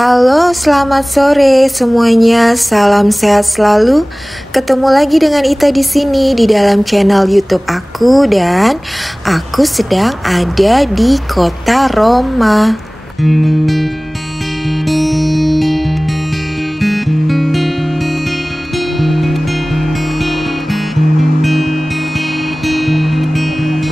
Halo, selamat sore semuanya. Salam sehat selalu. Ketemu lagi dengan Ita di sini di dalam channel YouTube aku dan aku sedang ada di kota Roma. Halo,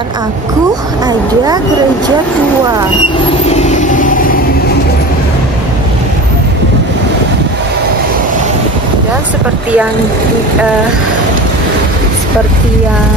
depan aku ada gereja tua. Dan seperti yang eh, seperti yang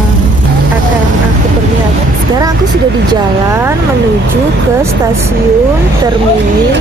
akan aku perlihatkan, sekarang aku sudah di jalan menuju ke stasiun Termini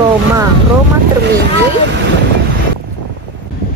Roma. Roma Termini.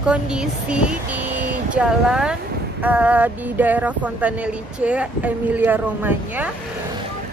Kondisi di jalan uh, di daerah Fontanelice, Emilia Romanya.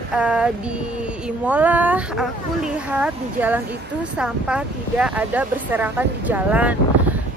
Uh, di Imola, aku lihat di jalan itu sampah tidak ada berserakan di jalan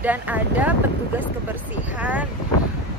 dan ada petugas kebersihan.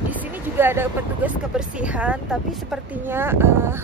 Di sini juga ada petugas kebersihan, tapi sepertinya uh,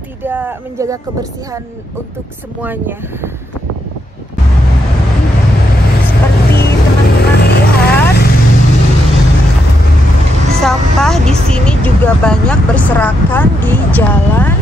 tidak menjaga kebersihan untuk semuanya. sampah di sini juga banyak berserakan di jalan.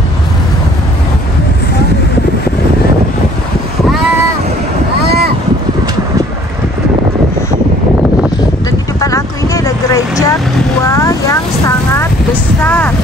Dan di depan aku ini ada gereja tua yang sangat besar.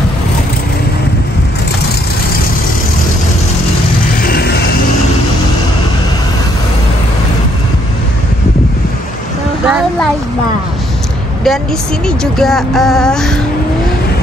Dan dan di sini juga uh,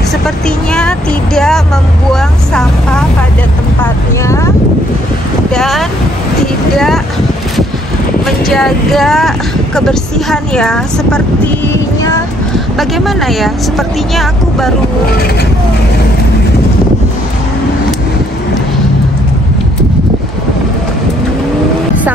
sepertinya tidak membuang sampah pada tempatnya dan tidak menjaga kebersihan ya sepertinya bagaimana ya? Sepertinya aku baru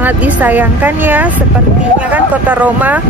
sangat disayangkan ya. Sepertinya kan kota Roma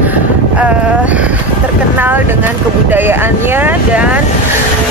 uh, terkenal dengan kebudayaannya dan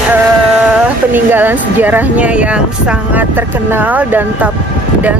uh, peninggalan sejarahnya yang sangat terkenal dan tap dan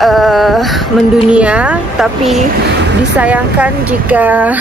uh, mendunia. Tapi disayangkan jika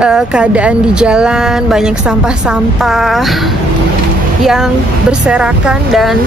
uh, keadaan di jalan banyak sampah-sampah yang berserakan dan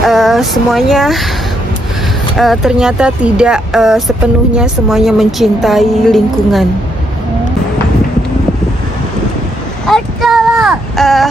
uh, semuanya uh, ternyata tidak uh, sepenuhnya semuanya mencintai lingkungan. Uh,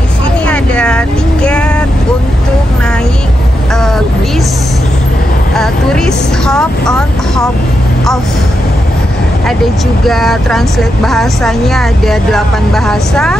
di sini ada tiket untuk naik uh, bis uh, turis hop on hop off. Ada juga translate bahasanya ada 8 bahasa.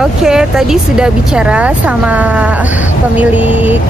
Oke, okay, tadi sudah bicara sama pemilik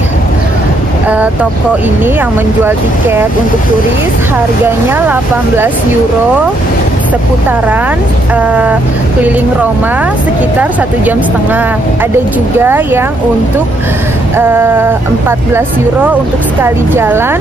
uh, toko ini yang menjual tiket untuk turis. Harganya 18 euro seputaran uh, keliling Roma sekitar satu jam setengah. Ada juga yang untuk uh, 14 euro untuk sekali jalan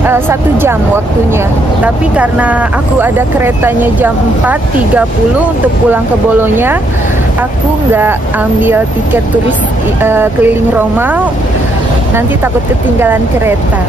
uh, satu jam waktunya. Tapi karena aku ada keretanya jam 4.30 untuk pulang ke Bolonya, aku nggak ambil tiket turis uh, keliling Roma. Nanti takut ketinggalan kereta.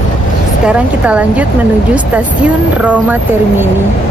Sekarang kita lanjut menuju stasiun Roma Termini.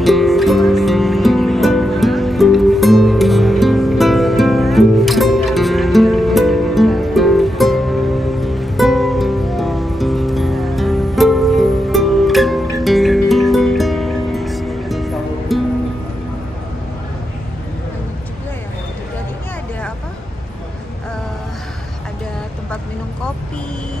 Kopi.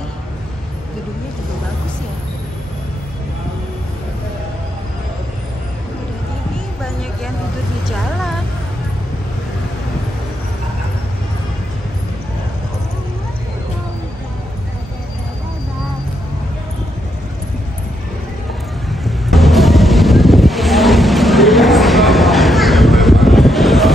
Gedungnya juga bagus ya.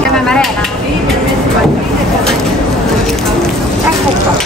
Crema marena. Ecco qua.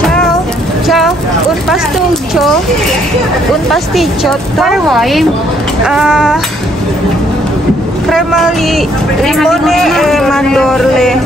Ciao, ciao, un pastuccio, un pasticcio. Quale vuoi? Ah, crema li, limone e mandorle.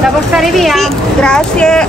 La portare via? Sì, grazie.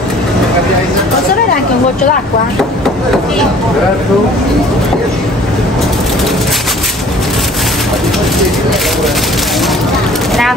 Posso avere anche un goccio d'acqua?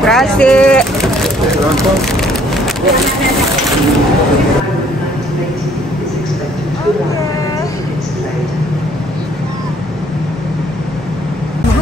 Grazie.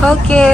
Oke,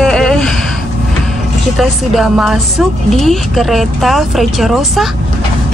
kita sudah masuk di kereta Frecciarossa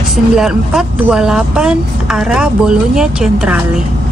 9428 arah Bologna Centrale.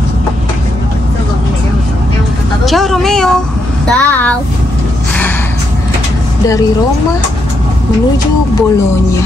Ciao Romeo. Ciao! dari Roma menuju Bologna.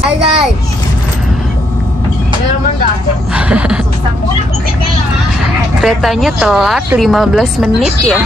Dai dai! Keretanya telat 15 menit ya.